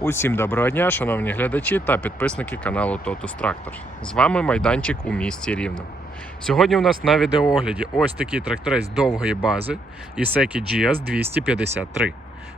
Усім доброго дня, шановні глядачі та підписники каналу Totus Tractor. З вами майданчик у місті Рівно. Сьогодні у нас на відеоогляді ось такий тракторець довгої бази Iseki GS 253.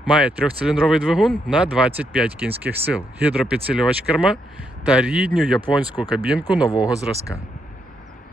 Має трьохциліндровий двигун на 25 кінських сил, гідропідсилювач керма та рідню японську кабінку нового зразка.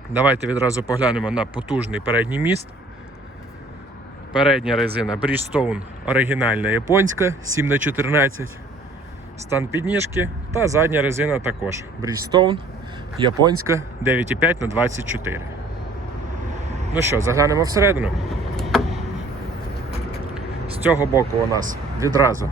Давайте відразу поглянемо на потужний передній міст. Передня резина Bridgestone оригінальна японська 7х14 стан підніжки та задня резина також Bridgestone японська 9,5 на 24. Ну що, заглянемо всередину. З цього боку у нас відразу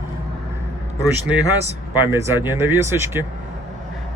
ручний газ, пам'ять задньої навісочки,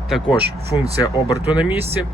також функція оберту на місці,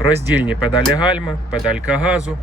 роздільні педалі гальма, педалька газу,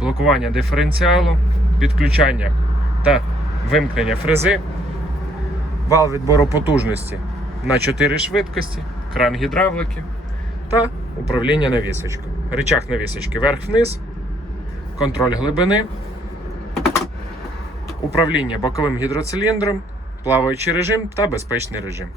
блокування диференціалу, підключання та вимкнення фрези, вал відбору потужності на 4 швидкості, кран гідравлики та управління навісочкою. Рычаг навісочки вверх-вниз, контроль глибини, управління боковим гідроциліндром, плаваючий режим та безпечний режим.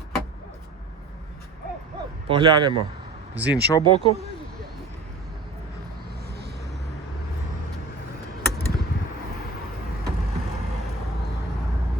Поглянемо з іншого боку.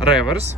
Реверс,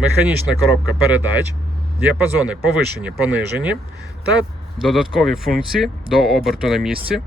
механічна коробка передач, діапазони повишені, понижені та додаткові функції до оберту на місці,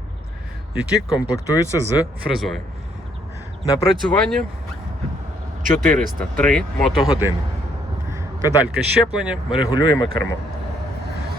які комплектуються з фрезою. Напрацювання 403 мотогодини. Педалька щеплення, ми регулюємо кермо.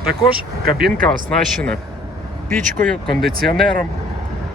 Також кабінка оснащена пічкою, кондиціонером,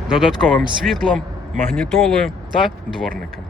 додатковим світлом, магнітолою та дворником.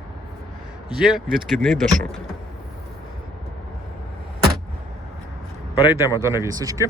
Є відкидний дашок. Перейдемо до навісочки.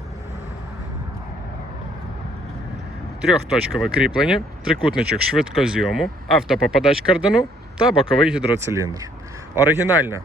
Трьохточкове кріплення, трикутничок швидкозйому, автопопадач кардану та боковий гідроциліндр. Оригінальна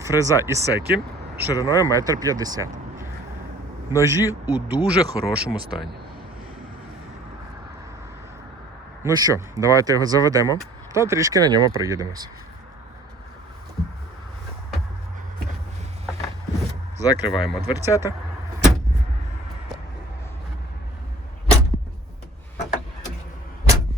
фреза Ісекі шириною 1,50 м. Ножі у дуже хорошому стані. Ну що, давайте його заведемо та трішки на ньому проїдемось. Закриваємо дверцята.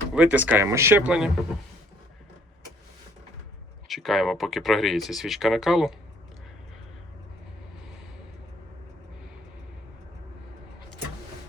Витискаємо щеплення. Чекаємо, поки прогріється свічка накалу.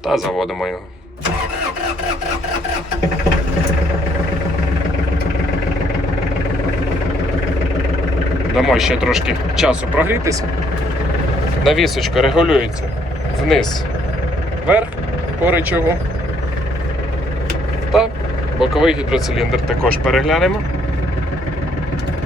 Та заводимо його. Дамо ще трошки часу прогрітися. Навісочка регулюється вниз, вверх по рычагу. Та боковий гідроциліндр також переглянемо.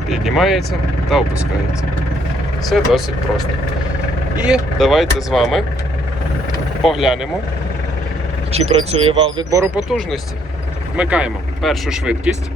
Піднімається та опускається. Все досить просто. І давайте з вами поглянемо, чи працює вал відбору потужності. Вмикаємо першу швидкість,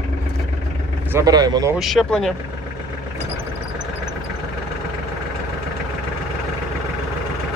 забираємо ногу щеплення.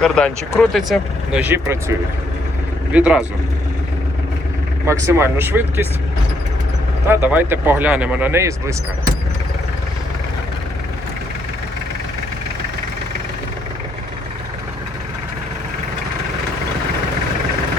Карданчик крутиться, ножі працюють. Відразу максимальну швидкість. Та давайте поглянемо на неї зблизька.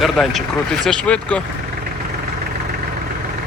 Карданчик крутиться швидко.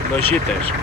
Ножі теж.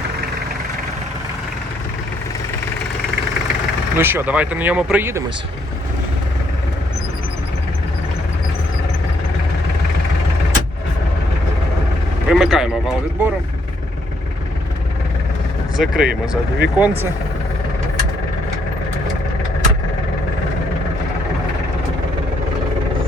Ну що, давайте на ньому проїдемось. Вимикаємо вал відбору. Закриємо заднє віконце.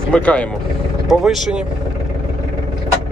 Вмикаємо повишені.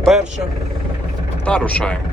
Перше. Та рушаємо.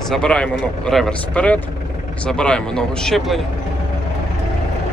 Забираємо ногу реверс вперед, забираємо ногу щеплення.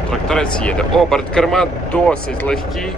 Тракторець їде. Оберт керма досить легкий,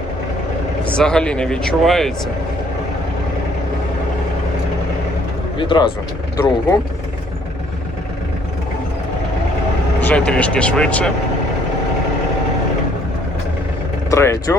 взагалі не відчувається. Відразу другу. Вже трішки швидше. Третю.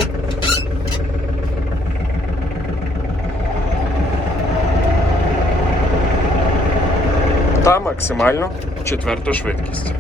Та максимально четверту швидкість.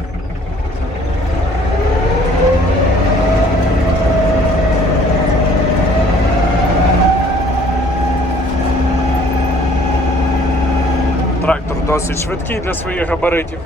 Досить швидкий для своїх габаритів.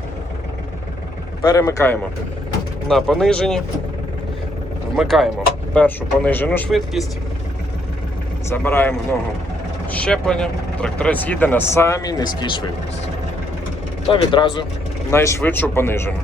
Перемикаємо на понижені. Вмикаємо першу понижену швидкість. Забираємо ногу щеплення. Тракторець їде на самій низькій швидкості. Та відразу найшвидшу понижену.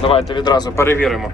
Давайте відразу перевіримо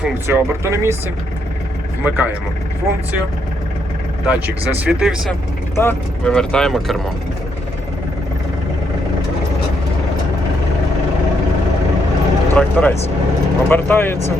функцію оберту на місці. Вмикаємо функцію. Датчик засвітився та вивертаємо кермо. Тракторець обертається.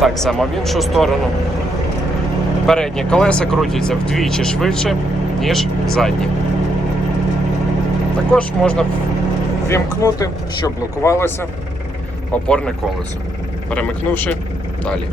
Так само в іншу сторону. Передні колеса крутяться вдвічі швидше, ніж задні. Також можна вімкнути, щоб блокувалося опорне колесо, перемикнувши далі.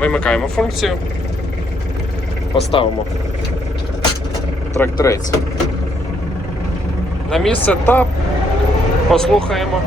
Вимикаємо функцію, поставимо тракторець на місце та послухаємо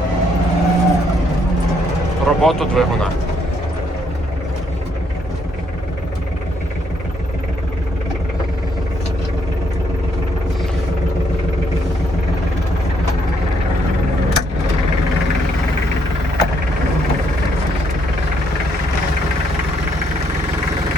роботу двигуна.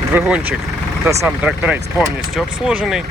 Двигунчик та сам тракторець повністю обслужений.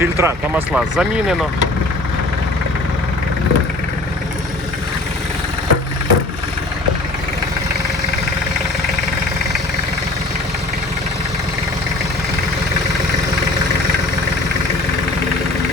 Фільтра та масла замінено.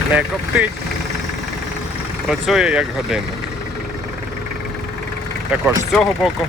Не коптить. Працює як годинник. Також з цього боку.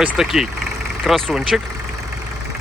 Ось такий красунчик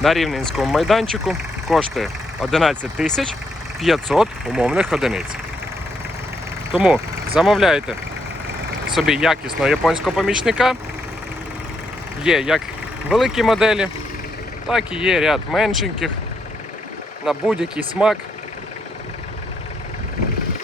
на рівненському майданчику коштує 11 тисяч 500 умовних одиниць. Тому замовляйте собі якісного японського помічника. Є як великі моделі, так і є ряд меншеньких на будь-який смак.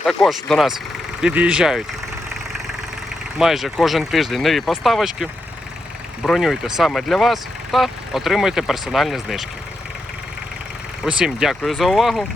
Також до нас під'їжджають майже кожен тиждень нові поставочки. Бронюйте саме для вас та отримуйте персональні знижки. Усім дякую за увагу.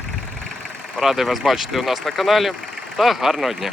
Радий вас бачити у нас на каналі та гарного дня!